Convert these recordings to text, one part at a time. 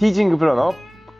ティーチングプロの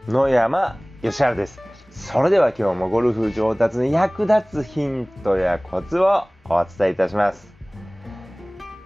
野山義晴です。それでは今日もゴルフ上達に役立つヒントやコツをお伝えいたします。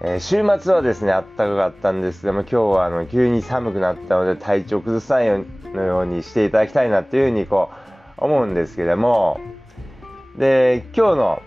えー週末はですね、あったかかったんですけども、今日はあの急に寒くなったので体調崩さないようのようにしていただきたいなというふうにこう思うんですけども、で、今日の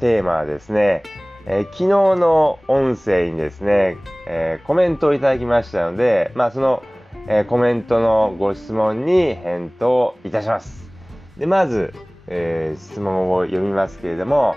テーマはですね、えー昨日の音声にですね、えーコメントをいただきましたので、まあその、えーコメントのご質問に返答いたします。で、まず、えー質問を読みますけれども、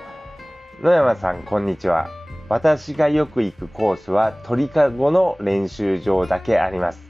野山さん、こんにちは。私がよく行くコースは鳥かごの練習場だけあります。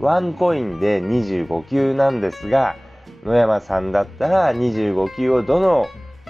ワンコインで25球なんですが、野山さんだったら25球をどの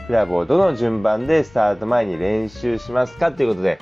クラブをどの順番でスタート前に練習しますかということで、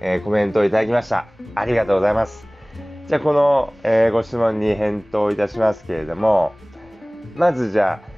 えーコメントをいただきました。ありがとうございます。じゃあこの、えーご質問に返答いたしますけれども、まずじゃあ、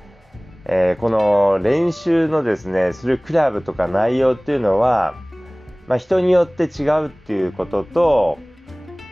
えーこの練習のですね、するクラブとか内容っていうのは、まあ、人によって違うっていうことと、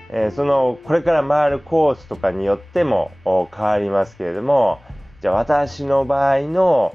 えーそのこれから回るコースとかによっても変わりますけれどもじゃあ私の場合の、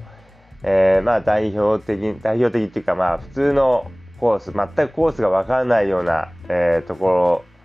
えまあ代表的代表的っていうかまあ普通のコース全くコースが分からないような、えーところ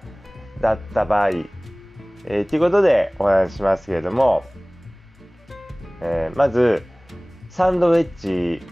だった場合、えーということでお話ししますけれども、えーまずサンドウェッジ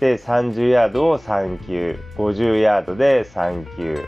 で30ヤードを3球50ヤードで3球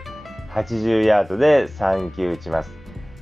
80ヤードで3球打ちます。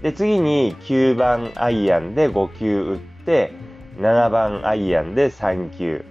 で次に9番アイアンで5球打って7番アイアンで3球。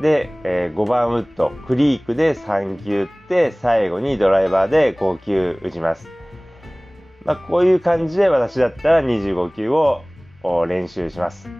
で、えー5番ウッドクリークで3球打って最後にドライバーで5球打ちます、まあ、こういう感じで私だったら25球を練習します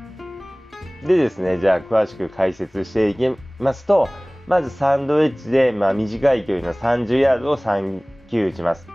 でですね、じゃあ詳しく解説していきますと、まずサンドウェッジで、まあ、短い距離の30ヤードを3球打ちます。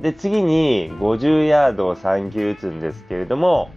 で、次に50ヤードを3球打つんですけれども、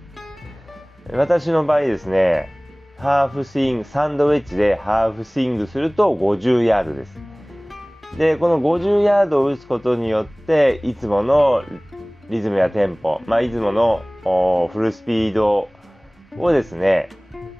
私の場合ですね、ハーフスイング、サンドウェッジでハーフスイングすると50ヤードです。で、この50ヤードを打つことによって、いつものリズムやテンポ、まあ、いつものフルスピードをですね、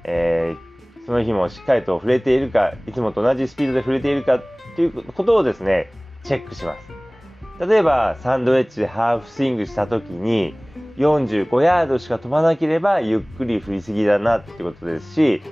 えーその日もしっかりと触れているか、いつもと同じスピードで触れているかということをですね、チェックします。例えば、サンドウェッジでハーフスイングした時に、45ヤードしか飛ばなければ、ゆっくり振りすぎだなってことですし、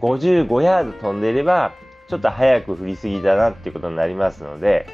55ヤード飛んでいれば、ちょっと早く振りすぎだなっていうことになりますので、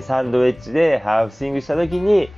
サンドウェッジでハーフスイングした時に、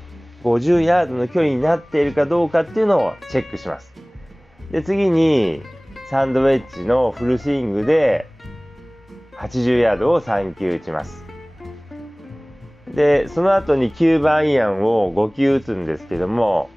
50ヤードの距離になっているかどうかっていうのをチェックします。で、次に、サンドウェッジのフルスイングで80ヤードを3球打ちます。で、その後に9番アイアンを5球打つんですけども、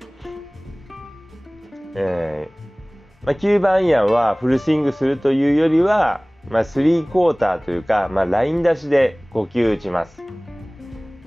えーまあ、9番アイアンはフルスイングするというよりは、まあ、3クォーターというか、まあ、ライン出しで5球打ちます。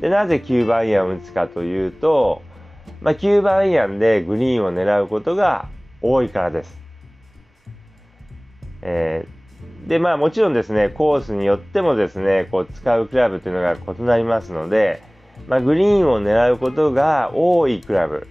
で、なぜ9番アイアンを打つかというと、まあ、9番アイアンでグリーンを狙うことが多いからです。えーでまあもちろんですねコースによってもですねこう使うクラブというのが異なりますので、まあ、グリーンを狙うことが多いクラブ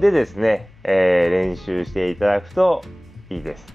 でですね、えー練習していただくといいです。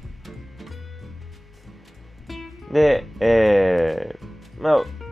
で、えーまあ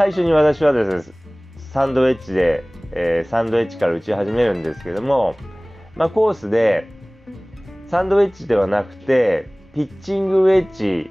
最初に私はですねサンドウェッジで、えーサンドウェッジから打ち始めるんですけども、まあ、コースでサンドウェッジではなくてピッチングウェッジ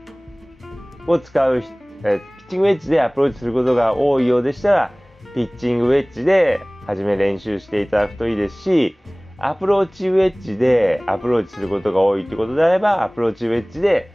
を使う、えーピッチングウェッジでアプローチすることが多いようでしたらピッチングウェッジで初め練習していただくといいですしアプローチウェッジでアプローチすることが多いということであればアプローチウェッジで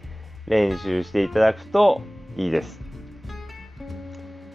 練習していただくといいです。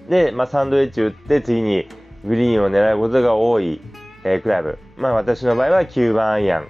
で、まあ、サンドウェッジ打って次にグリーンを狙うことが多い、えークラブ、まあ、私の場合は9番アイアン。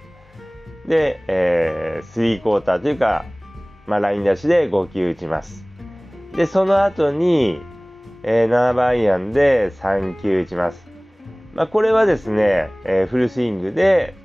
で、えー、3クォーターというか、まあ、ライン出しで5球打ちます。でその後に、えー7番アイアンで3球打ちます、まあ、これはですね、えーフルスイングで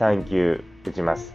3球打ちます。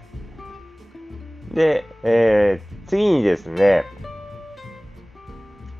で、えー次にですね、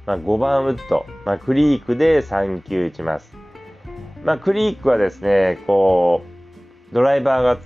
まあ、5番ウッド、まあ、クリークで3球打ちます。まあ、クリークはですね、こドライバーが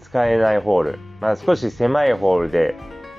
使えないホール、まあ、少し狭いホールで、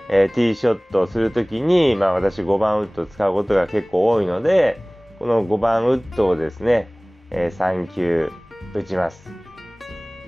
えー、ティーショットをするときに、まあ、私5番ウッドを使うことが結構多いので、この5番ウッドをですね、えー、3球打ちます。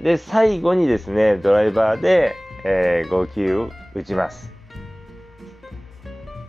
で、最後にですね、ドライバーで、えー、5球打ちます。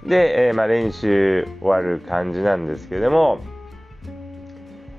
で、えー、まあ、練習終わる感じなんですけれども、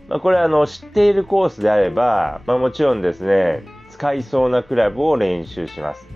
まあ、これあの知っているコースであれば、まあ、もちろんですね使いそうなクラブを練習します。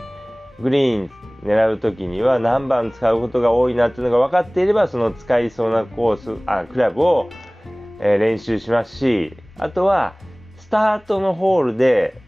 グリーン狙う時には何番使うことが多いなっていうのが分かっていればその使いそうなコースあクラブを、えー、練習しますしあとはスタートのホールで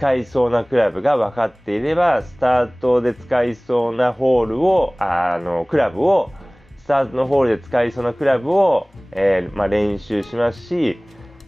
使いそうなクラブが分かっていればスタートで使いそうなホールをあのクラブをスタートのホールで使いそうなクラブを、えー、まあ、練習しますし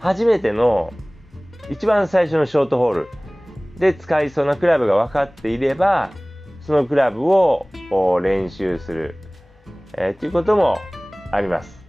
初めての一番最初のショートホールで使いそうなクラブが分かっていればそのクラブを練習する、えー、ということもあります。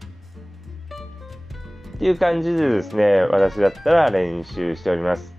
っていう感じでですね私だったら練習しております。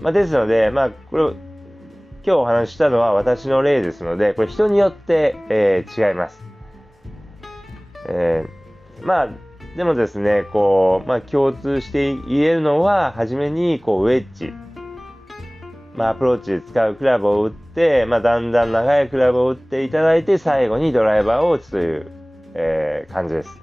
まあ、ですので、まあ、これ今日お話ししたのは私の例ですのでこれ人によって、えー、違います。えー、まあでもですねこう、まあ、共通して言えるのは初めにこうウェッジ、まあ、アプローチで使うクラブを打って、まあ、だんだん長いクラブを打っていただいて最後にドライバーを打つという、えー、感じです。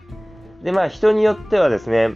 でまあ人によってはですね、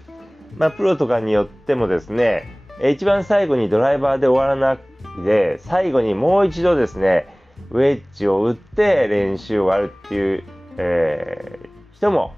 まあ、プロとかによってもですね一番最後にドライバーで終わらないで最後にもう一度ですねウェッジを打って練習を終わるっていう、えー、人も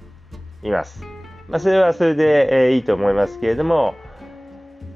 います。まあ、それはそれで、えー、いいと思いますけれども、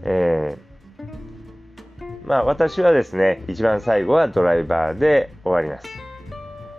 えー、まあ、私はですね、一番最後はドライバーで終わります。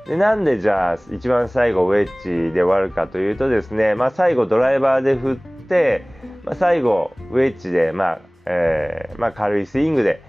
でなんでじゃあ一番最後ウェッジで終わるかというとですね、まあ、最後ドライバーで振って、まあ、最後ウェッジで、まあえーまあ、軽いスイングで、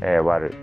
えー、終わる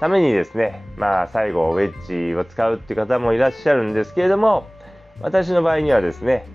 ためにですね、まあ、最後ウェッジを使うっていう方もいらっしゃるんですけれども、私の場合にはですね、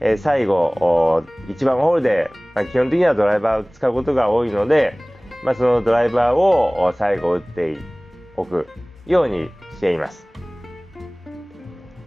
えー、最後1番ホールで、まあ、基本的にはドライバーを使うことが多いので、まあ、そのドライバーを最後打っておくようにしています。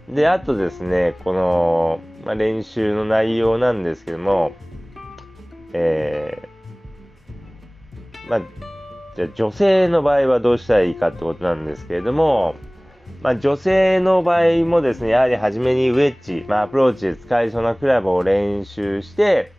で、あとですね、この、まあ、練習の内容なんですけども、えー、まあ、じゃあ女性の場合はどうしたらいいかってことなんですけれども、まあ、女性の場合もですね、やはり初めにウェッジ、まあ、アプローチで使いそうなクラブを練習して、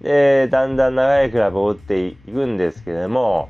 で、だんだん長いクラブを打っていくんですけれども、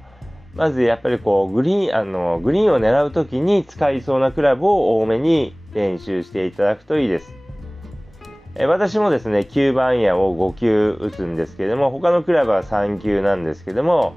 まずやっぱりこう、グリーン、あの、グリーンを狙うときに使いそうなクラブを多めに練習していただくといいです。え私もですね、9番矢を5球打つんですけども、他のクラブは3球なんですけども、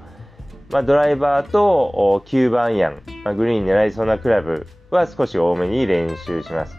まあ、ドライバーと9番アン、まあ、グリーン狙いそうなクラブは少し多めに練習します。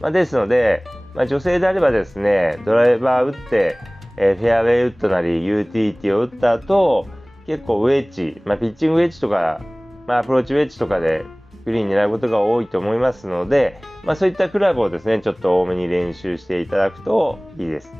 まあ、ですので、まあ、女性であればですね、ドライバー打って、え、フェアウェイウッドなりユーティリティを打った後、結構ウェッジ、まあ、ピッチングウェッジとか、まあ、アプローチウェッジとかでグリーン狙うことが多いと思いますので、まあ、そういったクラブをですね、ちょっと多めに練習していただくといいです。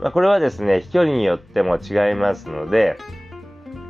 まあ、これはですね、飛距離によっても違いますので、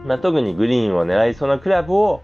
まあ、特にグリーンを狙いそうなクラブを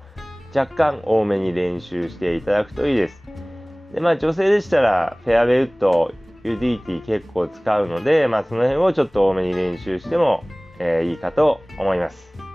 若干多めに練習していただくといいです。でまあ、女性でしたらフェアウェイウッド、ユーティリティ結構使うので、まあ、その辺をちょっと多めに練習しても、えー、いいかと思います。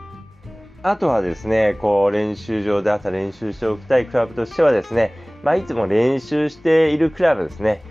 あとはですね、こう練習場で朝練習しておきたいクラブとしてはですね、まあ、いつも練習しているクラブですね。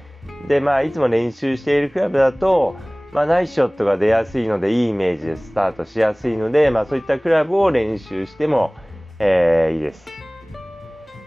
で、まあ、いつも練習しているクラブだと、まあ、ナイスショットが出やすいので、いいイメージでスタートしやすいので、まあ、そういったクラブを練習しても、えー、いいです。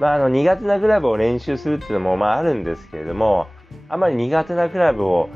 まあ、あの苦手なクラブを練習するっていうのも、まあ、あるんですけれども、あまり苦手なクラブを、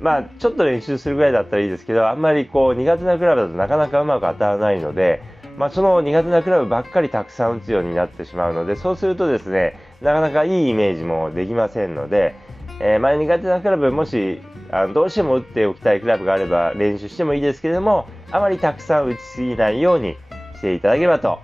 まあ、ちょっと練習するぐらいだったらいいですけど、あんまりこう苦手なクラブだとなかなかうまく当たらないので、まあ、その苦手なクラブばっかりたくさん打つようになってしまうので、そうするとですね、なかなかいいイメージもできませんので、えー、まあ、苦手なクラブもしあのどうしても打っておきたいクラブがあれば練習してもいいですけれどもあまりたくさん打ちすぎないようにしていただければと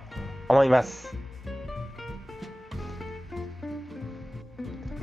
思います。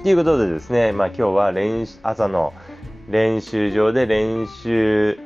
ということでですね、まあ、今日は練習朝の練習場で練習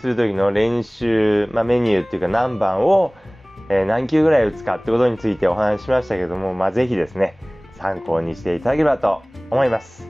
する時の練習、まあ、メニューっていうか何番を、え、何球ぐらい打つかってことについてお話ししましたけども、まあ、ぜひですね、参考にしていただければと思います。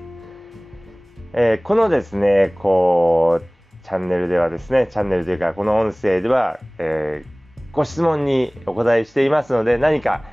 えー、このですね、こう、チャンネルではですね、チャンネルというか、この音声では、えー、ご質問にお答えしていますので、何か、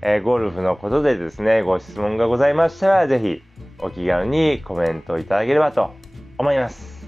えー、ゴルフのことでですね、ご質問がございましたら、ぜひお気軽にコメントいただければと思います。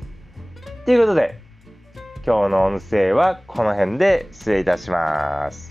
ということで、今日の音声はこの辺で失礼いたします。